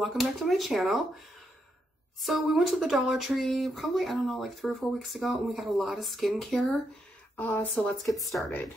Welcome back to my channel. So we went to the Dollar Tree probably, I don't know, like three or four weeks ago, and we got a lot of skincare. Uh, so let's get started.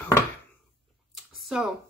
Okay. So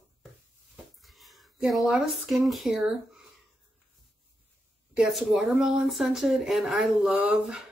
we got a lot of skincare that's watermelon scented, and I love,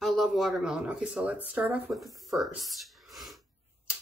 I love watermelon. Okay, so let's start off with the first.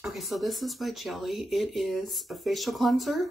Okay, so this is by Jelly. It is a facial cleanser.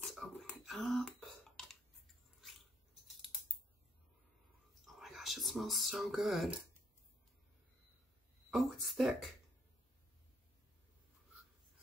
Let's open it up. Oh my gosh, it smells so good. Oh, it's thick.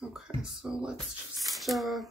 Okay, so let's just, uh,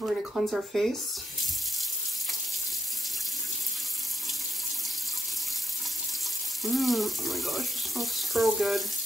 we're gonna cleanse our face. Mmm, oh my gosh, it smells so good.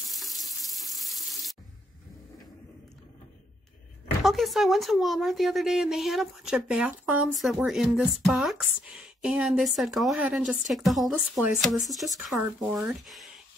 Okay, so I went to Walmart the other day and they had a bunch of bath bombs that were in this box. And they said, go ahead and just take the whole display. So this is just cardboard.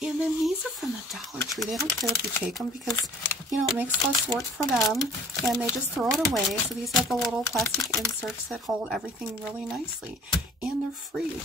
And then these are from the Dollar Tree. They don't care if you take them because, you know, it makes less work for them. And they just throw it away. So these are the little plastic inserts that hold everything really nicely. And they're free.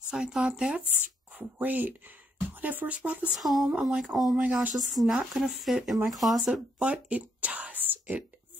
So I thought that's great. When I first brought this home, I'm like, oh my gosh, this is not going to fit in my closet. But it. It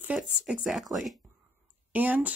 fits exactly. And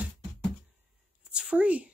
it's free.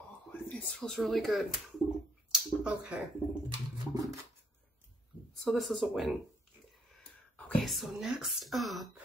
Oh, this feels really good. Okay. So this is a win. Okay, so next up,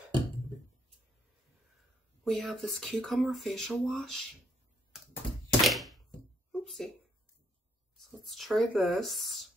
we have this cucumber facial wash. Oopsie. So let's try this.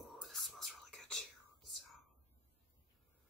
Oh, this smells really good too. So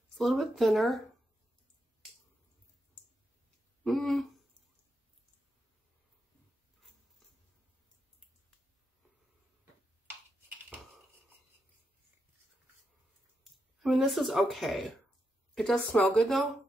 it's a little bit thinner. Mm. I mean, this is okay. It does smell good though.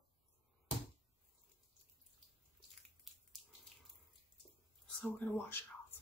So we're to wash it off.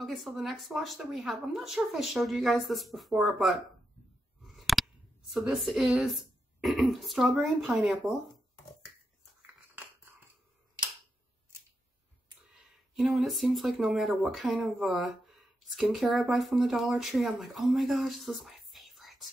Okay, so the next wash that we have, I'm not sure if I showed you guys this before, but so this is strawberry and pineapple. You know, and it seems like no matter what kind of uh, skincare I buy from the Dollar Tree, I'm like, oh my gosh, this is my favorite.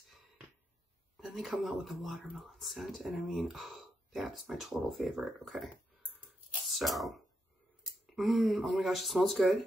Then they come out with a watermelon scent, and I mean, oh, that's my total favorite. Okay, so, mm, oh my gosh, it smells good.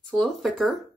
It's a little thicker.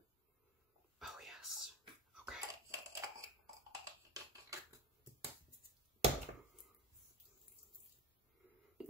Oh yes, okay.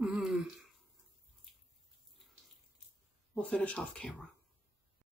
Mmm. We'll finish off camera.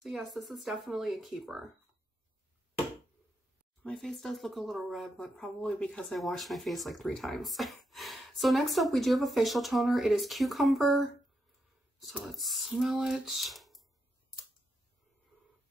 So yes, this is definitely a keeper. My face does look a little red, but probably because I washed my face like three times. so next up, we do have a facial toner. It is cucumber. So let's smell it.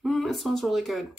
Mmm, it smells really good.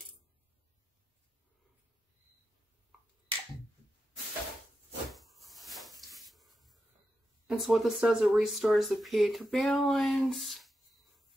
And so what this does, it restores the pH to balance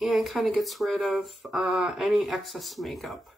and kind of gets rid of uh, any excess makeup.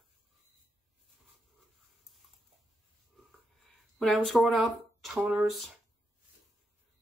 When I was growing up, toners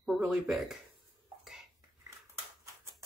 were really big. Okay.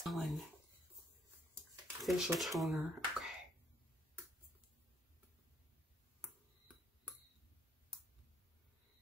Ellen. Facial toner. Okay.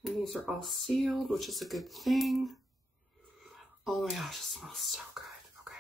And these are all sealed, which is a good thing. Oh my gosh, it smells so good. Okay.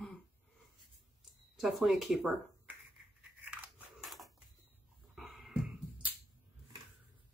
Mm. Definitely a keeper.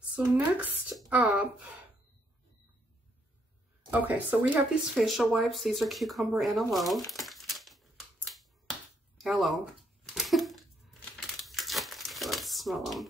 So next up, okay, so we have these facial wipes. These are cucumber and aloe. Hello. let's smell them.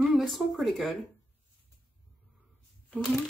Mmm, they smell pretty good. Mm-hmm.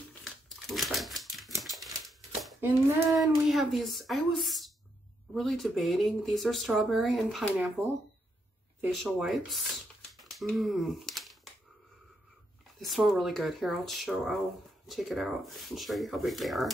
Okay. And then we have these, I was really debating. These are strawberry and pineapple facial wipes. Mmm. They smell really good. Here, I'll show, I'll take it out and show you how big they are.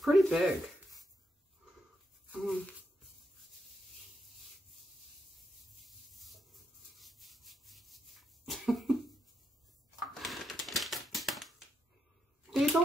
Pretty big. Mm.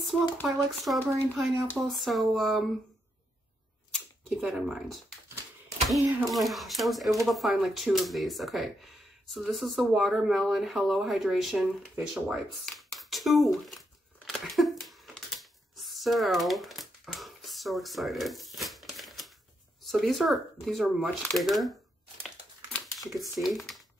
Smell quite like strawberry and pineapple, so um, keep that in mind. And oh my gosh, I was able to find like two of these. Okay, so this is the Watermelon Hello Hydration Facial Wipes. Two! so, oh, so excited. So these are these are much bigger. As you can see.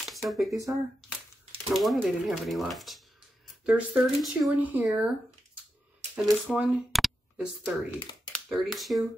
See how big these are? No wonder they didn't have any left. There's 32 in here. And this one is 30. 32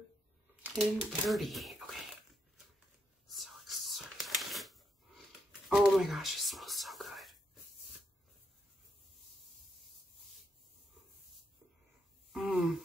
and 30. Okay. So excited. Oh my gosh, it smells so good. Mmm.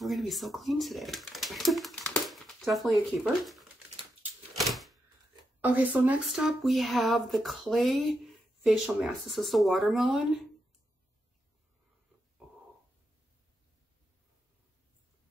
We're going to be so clean today. Definitely a keeper. Okay, so next up we have the Clay Facial Mask. This is the watermelon.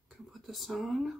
Can put this on.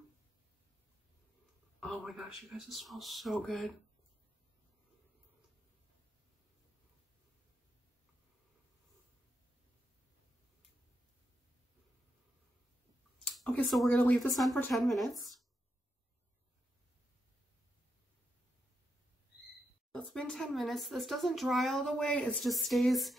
Oh my gosh, you guys, it smells so good. Okay, so we're to leave this on for 10 minutes. It's been 10 minutes. This doesn't dry all the way. It just stays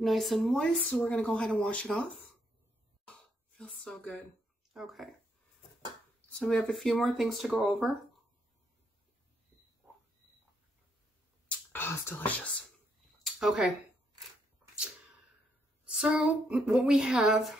nice and moist. So we're going to go ahead and wash it off. feels so good. Okay. So we have a few more things to go over. Oh, it's delicious. Okay. So what we have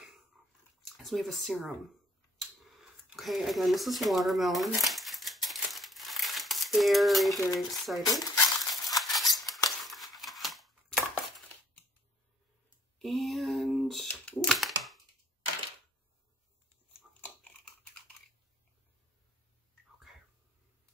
is we have a serum. Okay, again, this is watermelon. Very, very excited. And, ooh.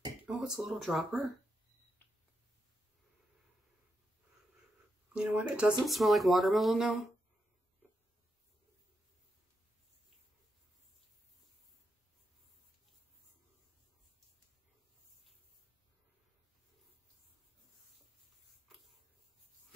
Okay. Oh, it's a little dropper. You know what? It doesn't smell like watermelon though.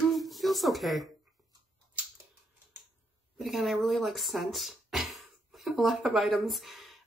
Mm, feels okay. But again, I really like scent. a lot of items.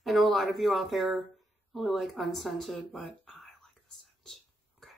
I know a lot of you out there only like unscented, but I like the scent. Okay.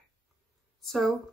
So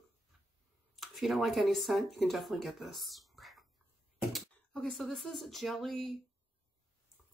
if you don't like any scent, you can definitely get this. Okay. Okay, so this is Jelly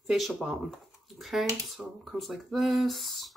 Facial Balm. Okay, so it comes like this.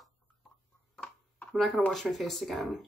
I'm not going to wash my face again.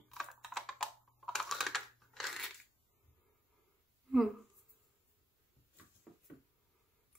Hmm.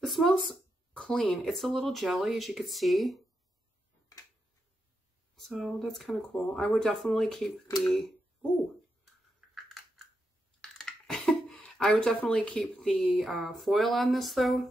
It smells clean. It's a little jelly, as you can see. So that's kind of cool. I would definitely keep the, ooh. I would definitely keep the uh, foil on this though.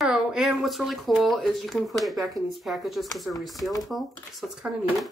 Oh, and what's really cool is you can put it back in these packages because they're resealable. So it's kind of neat.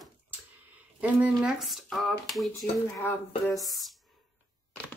And then next up, we do have this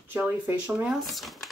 jelly facial mask.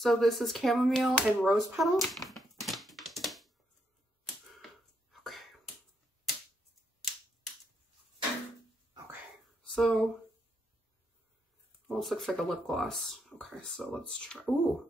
So this is chamomile and rose petal. Okay. Okay, so almost looks like a lip gloss. Okay, so let's try. Ooh.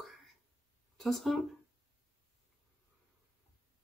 Okay. Doesn't.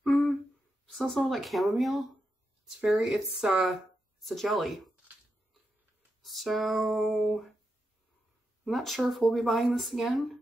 Hmm. Smells more like chamomile. It's very, it's, uh, it's a jelly. So, I'm not sure if we'll be buying this again.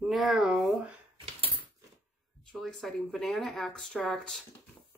Now, it's really exciting. Banana extract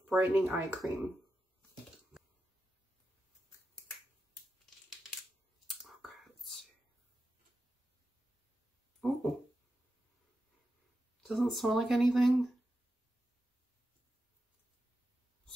brightening eye cream. Okay, let's see. oh, doesn't smell like anything.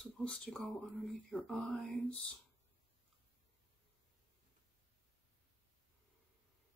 Supposed to go underneath your eyes.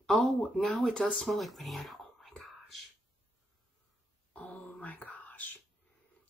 Oh, now it does smell like banana. Oh my gosh. Oh my gosh.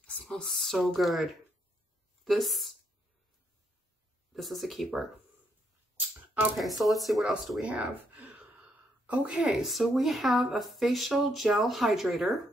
It smells so good. This, this is a keeper. Okay, so let's see what else do we have. Okay, so we have a facial gel hydrator.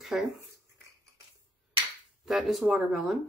Okay. That is watermelon.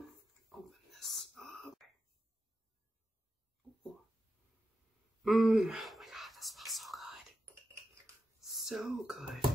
Open this up. Mmm. Oh my god, that smells so good. So good.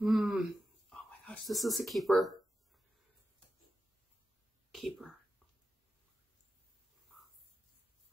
Mmm. Oh my gosh, this is a keeper keeper.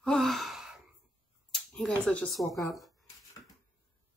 Oh, you guys, I just woke up.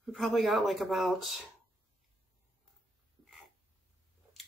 We probably got like about,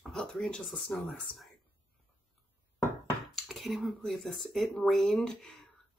about three inches of snow last night. I can't even believe this. It rained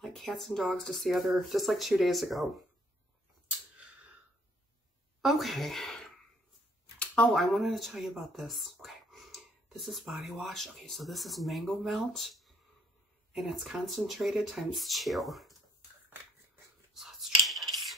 like cats and dogs just the other, just like two days ago. Okay. Oh, I wanted to tell you about this. Okay. This is body wash. Okay, so this is mango melt and it's concentrated times two. So let's try this.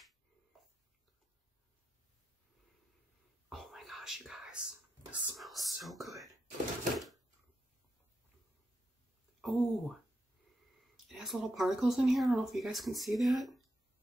Oh my gosh, you guys. This smells so good. Oh, it little particles in here. I don't know if you guys can see that.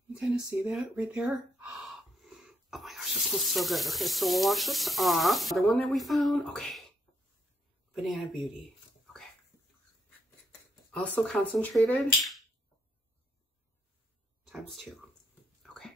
You kind of see that right there? Oh my gosh, this smells so good. Okay, so we'll wash this off. The one that we found, okay, Banana Beauty. Okay. Also concentrated times two. Okay.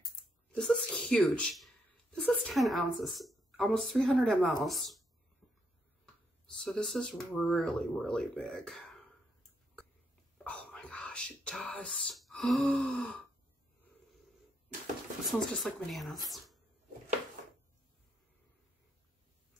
This is huge. This is 10 ounces, almost 300 mLs. So this is really, really big. Gosh, it does. it smells just like bananas.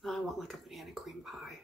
I want like a banana cream pie.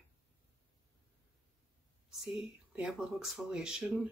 See, they have a little exfoliation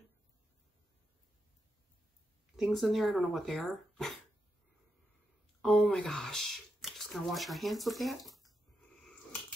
things in there. I don't know what they are. oh my gosh. Just gonna wash our hands with that.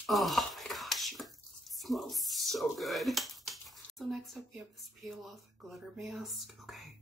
Oh my gosh, it smells so good. So next up we have this peel off glitter mask. Okay,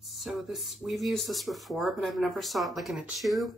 so this, we've used this before, but I've never saw it like in a tube.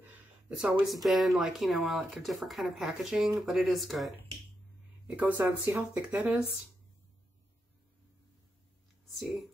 It's always been like, you know, like a different kind of packaging, but it is good. It goes on, see how thick that is? See?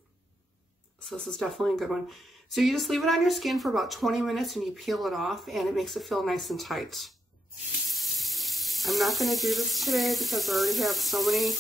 So this is definitely a good one. So you just leave it on your skin for about 20 minutes and you peel it off and it makes it feel nice and tight. I'm not going to do this today because I already have so many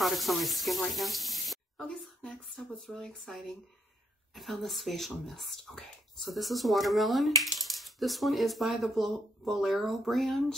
products on my skin right now. Okay, so next up what's really exciting. I found this facial mist. Okay, so this is watermelon. This one is by the Bolero brand.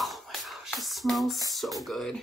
Oh my gosh, it smells so good.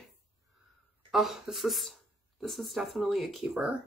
Oh, this is, this is definitely a keeper.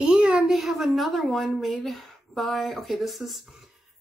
And they have another one made by, okay, this is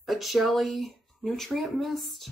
a jelly nutrient mist.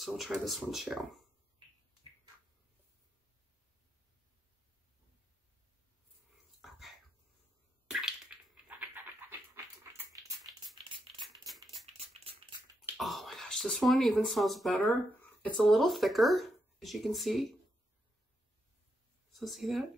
So we'll try this one too. Okay. Oh my gosh, this one even smells better. It's a little thicker as you can see. So see that?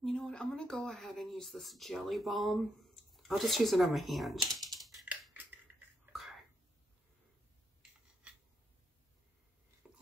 You know what? I'm to go ahead and use this Jelly Balm. I'll just use it on my hand. Okay.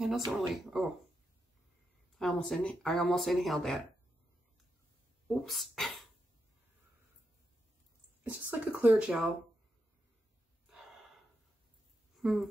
It doesn't really, oh, I almost, in, I almost inhaled that. Oops. it's just like a clear gel. Hmm.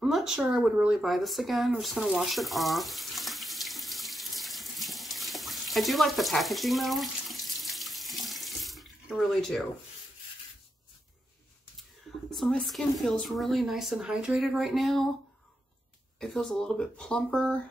I'm not sure I would really buy this again. I'm just going to wash it off. I do like the packaging though. I really do. So my skin feels really nice and hydrated right now. It feels a little bit plumper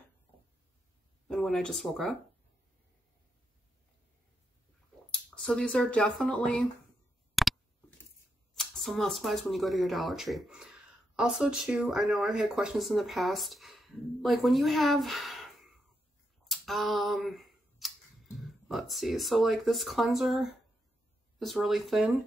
than when I just woke up. So these are definitely some must buys when you go to your Dollar Tree. Also too, I know I've had questions in the past, like when you have, um, let's see, so like this cleanser is really thin.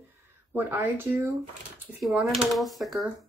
What I do, if you want it a little thicker,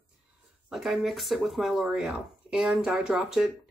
like I mix it with my L'Oreal and I dropped it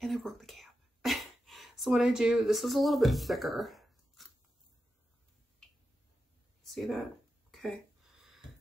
and I broke the cap. so what I do, this is a little bit thicker. See that? Okay.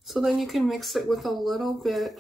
So then you can mix it with a little bit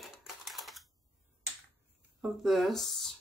of this.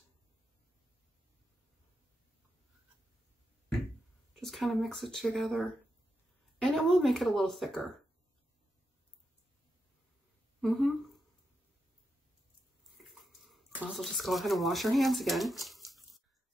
Just kind of mix it together. And it will make it a little thicker. Mm-hmm. Also, just go ahead and wash your hands again.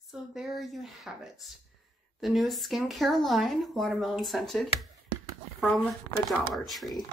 So there you have it. The new skincare line, watermelon scented, from the Dollar Tree.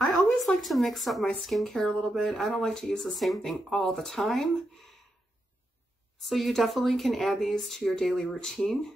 I always like to mix up my skincare a little bit. I don't like to use the same thing all the time. So you definitely can add these to your daily routine.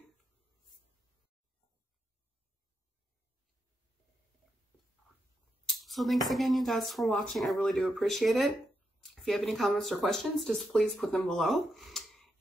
So thanks again, you guys, for watching. I really do appreciate it. If you have any comments or questions, just please put them below.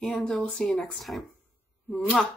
And I will see you next time. Mwah!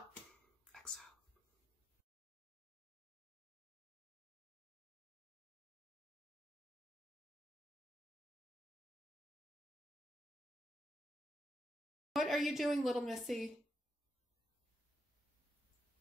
What are you doing, little missy?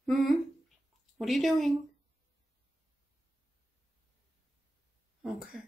Hmm? What are you doing? Okay.